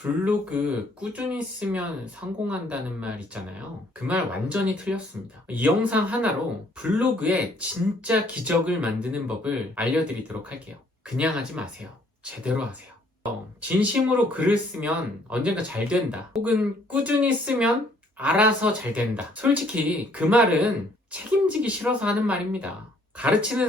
블로그 꾸준히 쓰면 성공한다는 말 있잖아요. 그 말 완전히 틀렸습니다. 이 영상 하나로 블로그에 진짜 기적을 만드는 법을 알려드리도록 할게요. 그냥 하지 마세요. 제대로 하세요. 어, 진심으로 글을 쓰면 언젠가 잘 된다. 혹은 꾸준히 쓰면 알아서 잘 된다. 솔직히 그 말은 책임지기 싫어서 하는 말입니다. 가르치는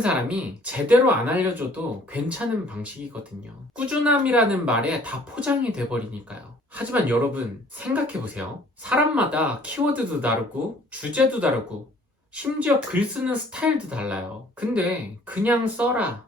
사람이 제대로 안 알려줘도 괜찮은 방식이거든요. 꾸준함이라는 말에 다 포장이 돼버리니까요. 하지만 여러분 생각해보세요. 사람마다 키워드도 다르고 주제도 다르고 심지어 글 쓰는 스타일도 달라요. 근데 그냥 써라.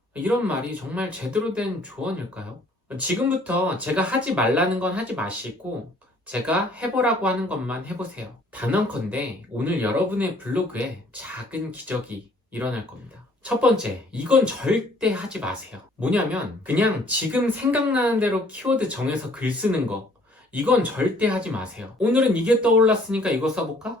이런 말이 정말 제대로 된 조언일까요? 지금부터 제가 하지 말라는 건 하지 마시고 제가 해보라고 하는 것만 해보세요. 단언컨대 오늘 여러분의 블로그에 작은 기적이 일어날 겁니다. 첫 번째, 이건 절대 하지 마세요. 뭐냐면 그냥 지금 생각나는 대로 키워드 정해서 글 쓰는 거. 이건 절대 하지 마세요. 오늘은 이게 떠올랐으니까 이거 써볼까?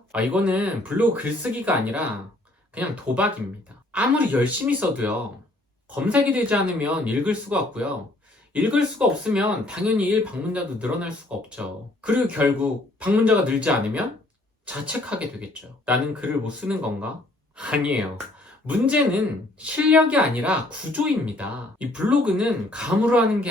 아, 이거는 블로그 글쓰기가 아니라 그냥 도박입니다. 아무리 열심히 써도요. 검색이 되지 않으면 읽을 수가 없고요. 읽을 수가 없으면 당연히 일 방문자도 늘어날 수가 없죠. 그리고 결국 방문자가 늘지 않으면 자책하게 되겠죠. 나는 글을 못 쓰는 건가? 아니에요. 문제는 실력이 아니라 구조입니다. 이 블로그는 감으로 하는 게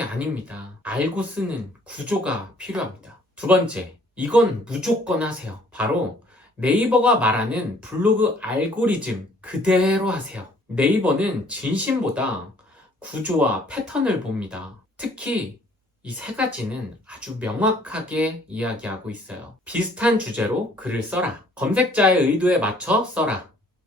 아닙니다. 알고 쓰는 구조가 필요합니다. 두 번째, 이건 무조건 하세요. 바로 네이버가 말하는 블로그 알고리즘 그대로 하세요. 네이버는 진심보다 구조와 패턴을 봅니다. 특히 이 세 가지는 아주 명확하게 이야기하고 있어요. 비슷한 주제로 글을 써라. 검색자의 의도에 맞춰 써라.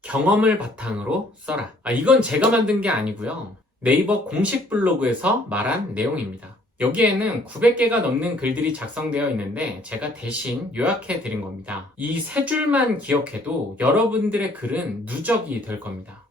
경험을 바탕으로 써라. 아, 이건 제가 만든 게 아니고요. 네이버 공식 블로그에서 말한 내용입니다. 여기에는 900개가 넘는 글들이 작성되어 있는데 제가 대신 요약해 드린 겁니다. 이 세 줄만 기억해도 여러분들의 글은 누적이 될 겁니다.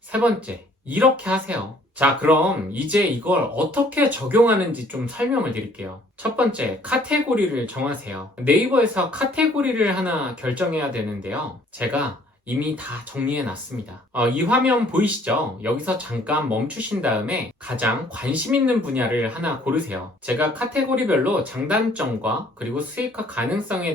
세 번째, 이렇게 하세요. 자, 그럼 이제 이걸 어떻게 적용하는지 좀 설명을 드릴게요. 첫 번째, 카테고리를 정하세요. 네이버에서 카테고리를 하나 결정해야 되는데요. 제가 이미 다 정리해 놨습니다. 어, 이 화면 보이시죠? 여기서 잠깐 멈추신 다음에 가장 관심 있는 분야를 하나 고르세요. 제가 카테고리별로 장단점과 그리고 수익화 가능성에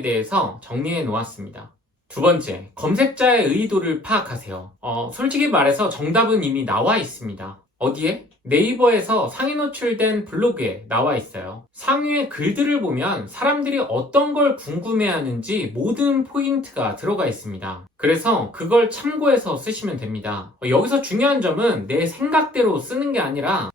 대해서 정리해 놓았습니다. 두 번째, 검색자의 의도를 파악하세요. 어, 솔직히 말해서 정답은 이미 나와 있습니다. 어디에? 네이버에서 상위 노출된 블로그에 나와 있어요. 상위의 글들을 보면 사람들이 어떤 걸 궁금해하는지 모든 포인트가 들어가 있습니다. 그래서 그걸 참고해서 쓰시면 됩니다. 어, 여기서 중요한 점은 내 생각대로 쓰는 게 아니라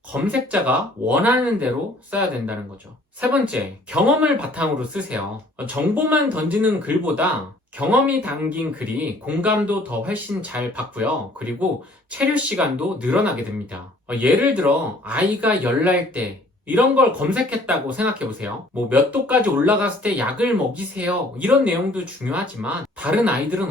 검색자가 원하는 대로 써야 된다는 거죠. 세 번째, 경험을 바탕으로 쓰세요. 어, 정보만 던지는 글보다 경험이 담긴 글이 공감도 더 훨씬 잘 받고요. 그리고 체류 시간도 늘어나게 됩니다. 어, 예를 들어 아이가 열날 때 이런 걸 검색했다고 생각해 보세요. 뭐 몇 도까지 올라갔을 때 약을 먹이세요. 이런 내용도 중요하지만 다른 아이들은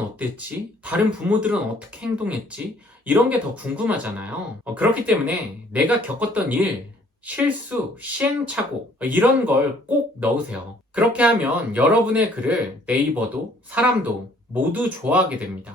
어땠지? 다른 부모들은 어떻게 행동했지? 이런 게 더 궁금하잖아요. 어, 그렇기 때문에 내가 겪었던 일, 실수, 시행착오 이런 걸 꼭 넣으세요. 그렇게 하면 여러분의 글을 네이버도 사람도 모두 좋아하게 됩니다.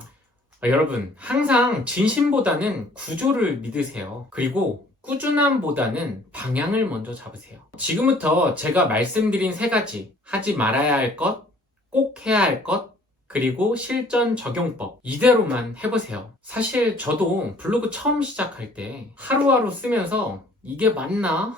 어, 여러분 항상 진심보다는 구조를 믿으세요. 그리고 꾸준함보다는 방향을 먼저 잡으세요. 지금부터 제가 말씀드린 세 가지 하지 말아야 할 것, 꼭 해야 할 것, 그리고 실전 적용법 이대로만 해보세요. 사실 저도 블로그 처음 시작할 때 하루하루 쓰면서 이게 맞나?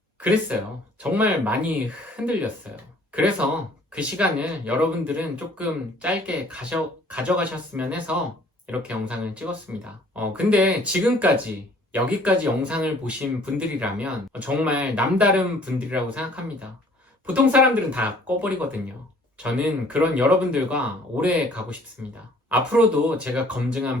그랬어요. 정말 많이 흔들렸어요. 그래서 그 시간을 여러분들은 조금 짧게 가져, 가져가셨으면 해서 이렇게 영상을 찍었습니다. 어, 근데 지금까지 여기까지 영상을 보신 분들이라면 정말 남다른 분들이라고 생각합니다. 보통 사람들은 다 꺼버리거든요. 저는 그런 여러분들과 오래 가고 싶습니다. 앞으로도 제가 검증한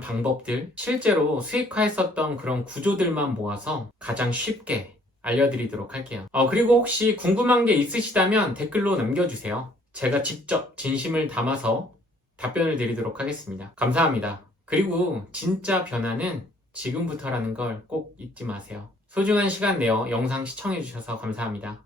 방법들, 실제로 수익화했었던 그런 구조들만 모아서 가장 쉽게 알려드리도록 할게요. 어, 그리고 혹시 궁금한 게 있으시다면 댓글로 남겨주세요. 제가 직접 진심을 담아서 답변을 드리도록 하겠습니다. 감사합니다. 그리고 진짜 변화는 지금부터라는 걸 꼭 잊지 마세요. 소중한 시간 내어 영상 시청해주셔서 감사합니다.